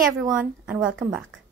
Hey everyone and welcome back.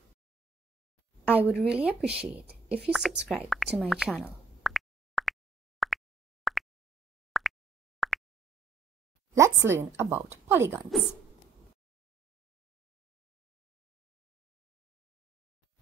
I would really appreciate if you subscribe to my channel. Let's learn about polygons.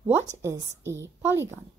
What is a polygon?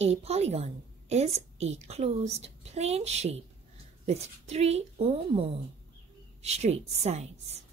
A polygon is a closed plane shape with three or more straight sides.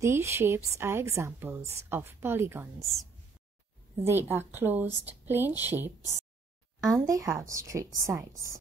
These shapes are examples of polygons. They are closed plane shapes and they have straight sides.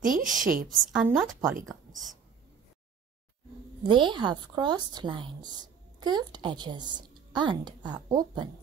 These shapes are not polygons. They have crossed lines, curved edges and are open.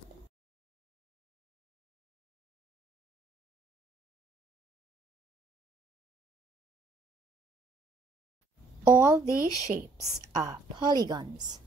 All these shapes are polygons.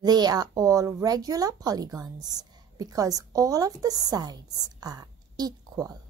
They are all regular polygons because all of the sides are equal.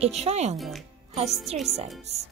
A triangle has three sides.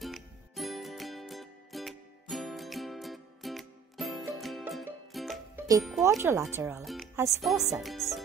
A quadrilateral has four sides.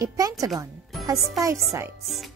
A pentagon has five sides.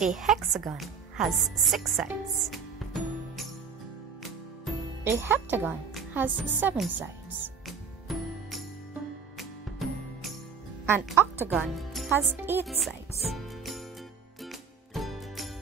A hexagon has six sides. A heptagon has seven sides. An octagon has eight sides.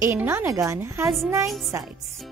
A nonagon has nine sides.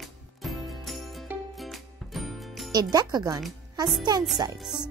A decagon has ten sides.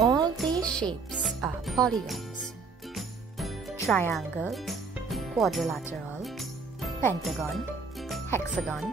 All these shapes are polygons. Triangle, quadrilateral, pentagon, hexagon,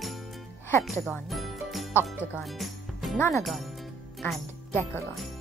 heptagon, octagon, nonagon, and decagon.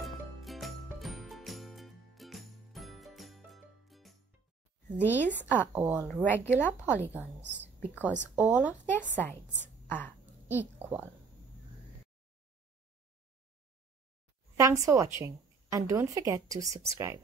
These are all regular polygons because all of their sides are equal. Thanks for watching and don't forget to subscribe.